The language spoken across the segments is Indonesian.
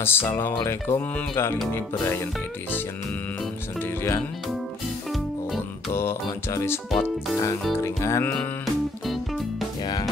Assalamualaikum. Kali ini Brian Edition sendirian untuk mencari spot angkringan yang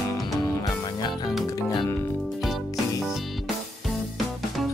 namanya angkringan Iki.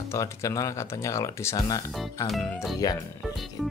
Atau dikenal katanya kalau di sana Andrian gitu.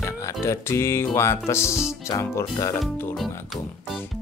yang ada di Wates campur darat Tulungagung.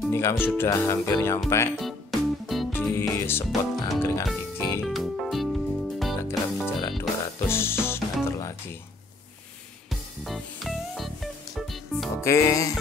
Ini kami sudah hampir nyampe di spot angkringan 200 meter lagi. Oke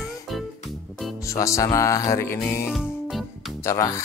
suasana hari ini cerah.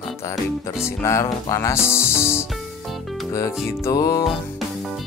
Matahari bersinar panas. Begitu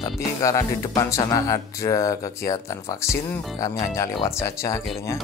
tapi karena di depan sana ada kegiatan vaksin kami hanya lewat saja akhirnya.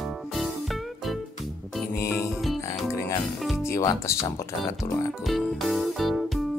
Ini angkringan iki wates campur darat Tulungagung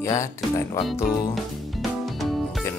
ya di waktu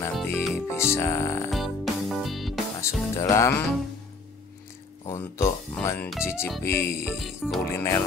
nanti bisa masuk ke dalam untuk mencicipi kuliner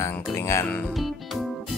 angkringan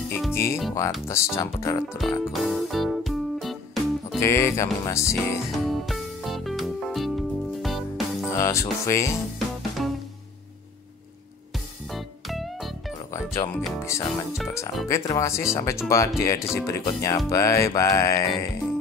iki wates campur darat Tulungagung oke kami masih uh, survei konco mungkin bisa mencoba sana. Oke, terima kasih. Sampai jumpa di edisi berikutnya. Bye bye.